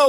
All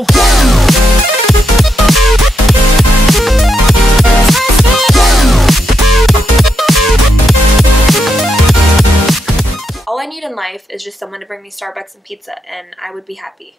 I need in life is just someone to bring me Starbucks and pizza, and I would be happy.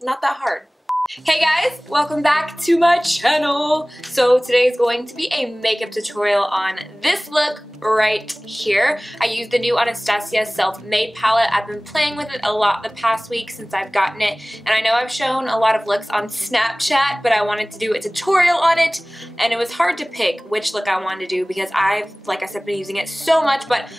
Not that hard. Hey guys, welcome back to my channel. So today is going to be a makeup tutorial on this look right here. I used the new Anastasia Self-Made palette. I've been playing with it a lot the past week since I've gotten it. And I know I've shown a lot of looks on Snapchat, but I wanted to do a tutorial on it. And it was hard to pick which look I wanted to do because I've, like I said, been using it so much. But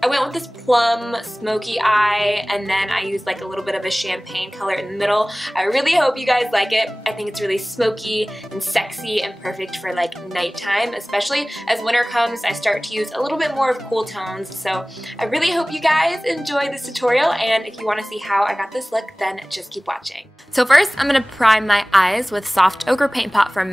I went with this plum smoky eye and then I used like a little bit of a champagne color in the middle. I really hope you guys like it. I think it's really smoky and sexy and perfect for like nighttime, especially as winter comes I start to use a little bit more of cool tones. So I really hope you guys enjoy this tutorial and if you want to see how I got this look then just keep watching. So first I'm to prime my eyes with Soft Ochre Paint Pot from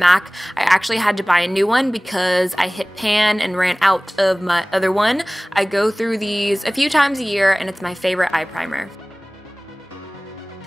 MAC. I actually had to buy a new one because I hit pan and ran out of my other one. I go through these a few times a year and it's my favorite eye primer.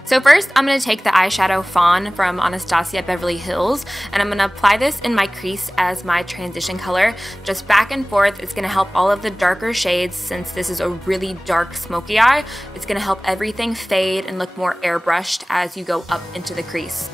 So first, I'm going to take the eyeshadow Fawn from Anastasia Beverly Hills, and I'm going to apply this in my crease as my transition color. Just back and forth, it's going to help all of the darker shades since this is a really dark smoky eye. It's going to help everything fade and look more airbrushed as you go up into the crease.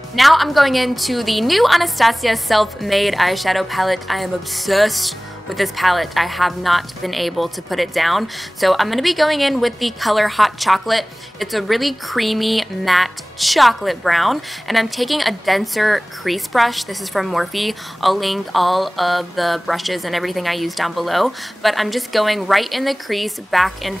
Now I'm going into the new Anastasia self-made eyeshadow palette. I am obsessed with this palette. I have not been able to put it down. So I'm going to be going in with the color Hot Chocolate. It's a really creamy matte chocolate brown and I'm taking a denser crease brush. This is from Morphe. I'll link all of the brushes and everything I use down below. But I'm just going right in the crease back and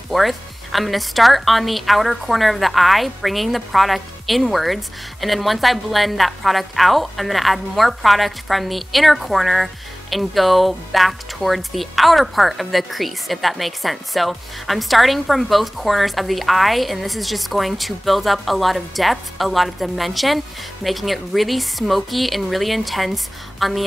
forth. I'm going to start on the outer corner of the eye, bringing the product inwards. And then once I blend that product out, I'm going to add more product from the inner corner and go back towards the outer part of the crease, if that makes sense. So I'm starting from both corners of the eye, and this is just going to build up a lot of depth, a lot of dimension, making it really smoky and really intense on the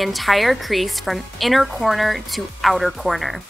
entire crease from inner corner to outer corner.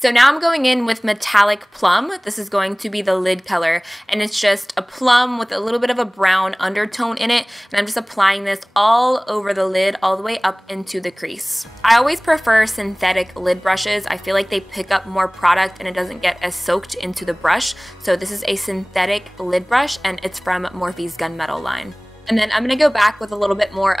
So now I'm going in with Metallic Plum. This is going to be the lid color and it's just a plum with a little bit of a brown undertone in it and I'm just applying this all over the lid all the way up into the crease. I always prefer synthetic lid brushes. I feel like they pick up more product and it doesn't get as soaked into the brush. So this is a synthetic lid brush and it's from Morphe's Gunmetal line. And then I'm going to go back with a little bit more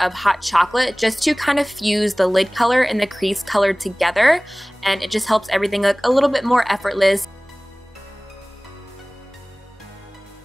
of hot chocolate just to kind of fuse the lid color and the crease color together. And it just helps everything look a little bit more effortless.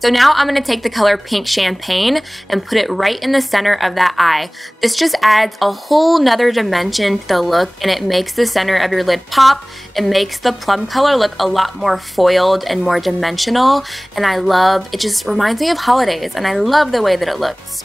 So now I'm going to take the color Pink Champagne and put it right in the center of that eye. This just adds a whole nother dimension to the look and it makes the center of your lid pop. It makes the plum color look a lot more foiled and more dimensional and I love, it just reminds me of holidays and I love the way that it looks.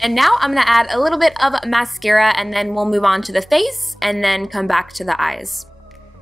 And now I'm going to add a little bit of mascara and then we'll move on to the face and then come back to the eyes.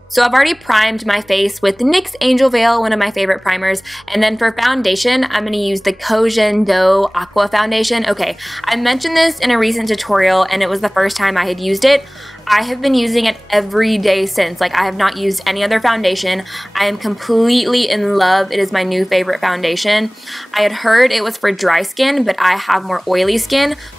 So I've already primed my face with NYX Angel Veil, one of my favorite primers. And then for foundation, I'm going to use the Koh Gen Do Aqua Foundation. Okay, I mentioned this in a recent tutorial and it was the first time I had used it. I have been using it every day since. Like, I have not used any other foundation. I am completely in love. It is my new favorite foundation. I had heard it was for dry skin, but I have more oily skin.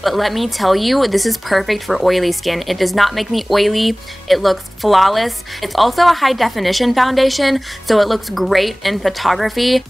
But let me tell you, this is perfect for oily skin. It does not make me oily. It looks flawless. It's also a high definition foundation, so it looks great in photography.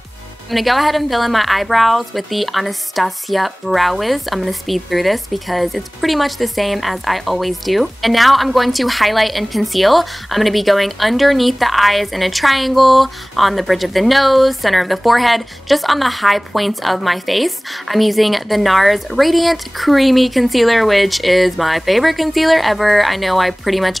I'm to go ahead and fill in my eyebrows with the Anastasia Brow Wiz. I'm to speed through this because it's pretty much the same as I always do. And now I'm going to highlight and conceal. I'm to be going underneath the eyes in a triangle, on the bridge of the nose, center of the forehead, just on the high points of my face. I'm using the NARS Radiant Creamy Concealer, which is my favorite concealer ever. I know I pretty much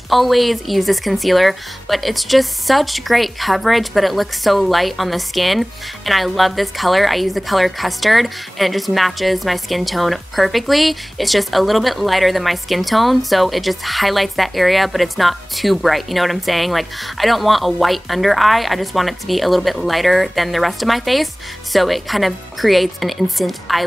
always use this concealer, but it's just such great coverage, but it looks so light on the skin. And I love this color. I use the color Custard and it just matches my skin tone perfectly. It's just a little bit lighter than my skin tone, so it just highlights that area, but it's not too bright. You know what I'm saying? Like, I don't want a white under eye. I just want it to be a little bit lighter than the rest of my face, so it kind of creates an instant eye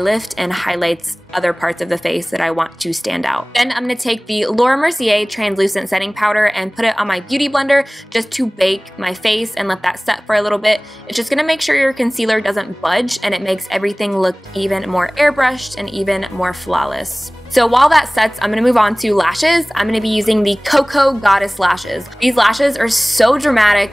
lift and highlights other parts of the face that I want to stand out. Then I'm to take the Laura Mercier translucent setting powder and put it on my beauty blender just to bake my face and let that set for a little bit. It's just going to make sure your concealer doesn't budge and it makes everything look even more airbrushed and even more flawless. So while that sets, I'm gonna move on to lashes. I'm gonna be using the Koko Goddess lashes. These lashes are so dramatic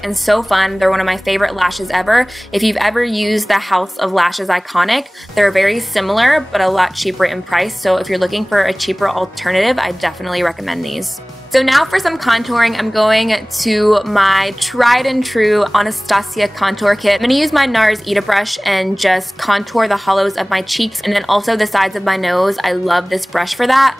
and so fun. They're one of my favorite lashes ever. If you've ever used the House of Lashes Iconic, they're very similar, but a lot cheaper in price. So if you're looking for a cheaper alternative, I definitely recommend these. So now for some contouring, I'm going to my tried and true Anastasia contour kit. I'm going to use my NARS Ita brush and just contour the hollows of my cheeks and then also the sides of my nose. I love this brush for that.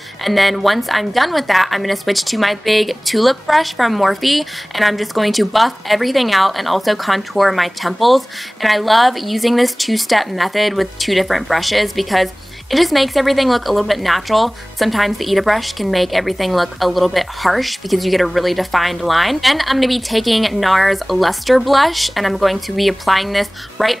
And then once I'm done with that, I'm going to switch to my big tulip brush from Morphe and I'm just going to buff everything out and also contour my temples. And I love using this two-step method with two different brushes because it just makes everything look a little bit natural. Sometimes the Ita brush can make everything look a little bit harsh because you get a really defined line. Then I'm going to be taking NARS Luster Blush and I'm going to be applying this right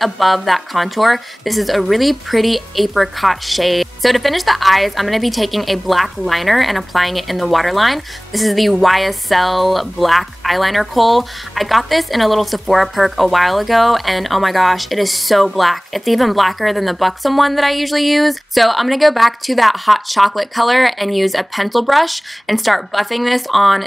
above that contour. This is a really pretty apricot shade. So to finish the eyes, I'm going to be taking a black liner and applying it in the waterline. This is the YSL Black Eyeliner Kohl. I got this in a little Sephora perk a while ago and oh my gosh, it is so black. It's even blacker than the Buxom one that I usually use. So I'm going to go back to that hot chocolate color and use a pencil brush and start buffing this on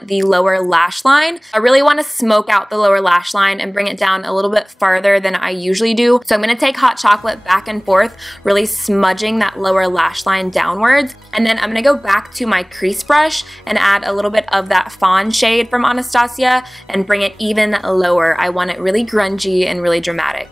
the lower lash line. I really want to smoke out the lower lash line and bring it down a little bit farther than I usually do. So I'm going to take hot chocolate back and forth, really smudging that lower lash lash line downwards. And then I'm to go back to my crease brush and add a little bit of that fawn shade from Anastasia and bring it even lower. I want it really grungy and really dramatic.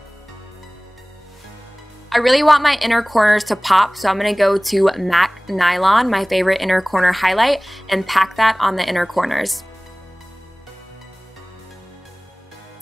I really want my inner corners to pop, so I'm to go to MAC Nylon, my favorite inner corner highlight, and pack that on the inner corners.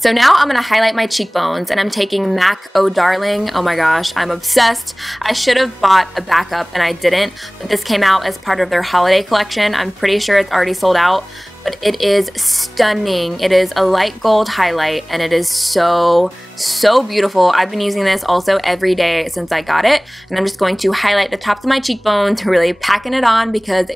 So now I'm gonna highlight my cheekbones and I'm taking MAC Oh Darling. Oh my gosh, I'm obsessed. I should have bought a backup and I didn't, but this came out as part of their holiday collection. I'm pretty sure it's already sold out, but it is stunning. It is a light gold highlight and it is so, so beautiful. I've been using this also every day since I got it and I'm just going to highlight the tops of my cheekbones, really packing it on because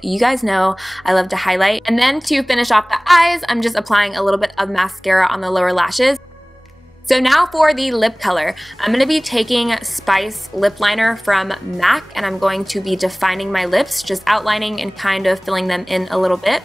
you guys know I love to highlight. And then to finish off the eyes, I'm just applying a little bit of mascara on the lower lashes. So now for the lip color. I'm going to be taking Spice Lip Liner from MAC and I'm going to be defining my lips, just outlining and kind of filling them in a little bit.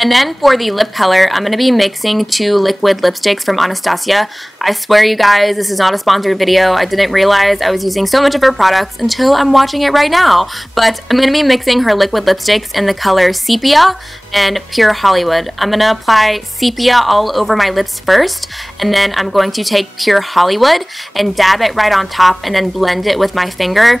And then for the lip color, I'm going to be mixing two liquid lipsticks from Anastasia. I swear you guys, this is not a sponsored video. I didn't realize I was using so much of her products until I'm watching it right now. But I'm going to be mixing her liquid lipsticks in the color Sepia and Pure Hollywood. I'm going to apply Sepia all over my lips first, and then I'm going to take Pure Hollywood and dab it right on top and then blend it with my finger.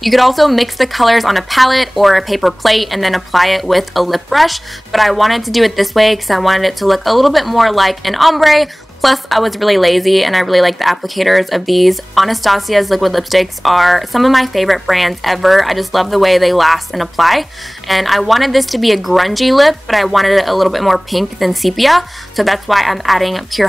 You could also mix the colors on a palette or a paper plate and then apply it with a lip brush, but I wanted to do this way because I wanted it to look a little bit more like an ombre, Plus, I was really lazy and I really like the applicators of these. Anastasia's liquid lipsticks are some of my favorite brands ever. I just love the way they last and apply. And I wanted this to be a grungy lip, but I wanted it a little bit more pink than sepia. So that's why I'm adding Pure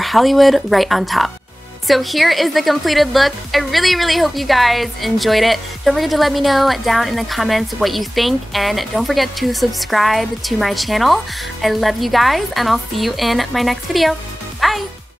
Hollywood right on top. So here is the completed look. I really, really hope you guys enjoyed it. Don't forget to let me know down in the comments what you think and don't forget to subscribe to my channel. I love you guys and I'll see you in my next video. Bye!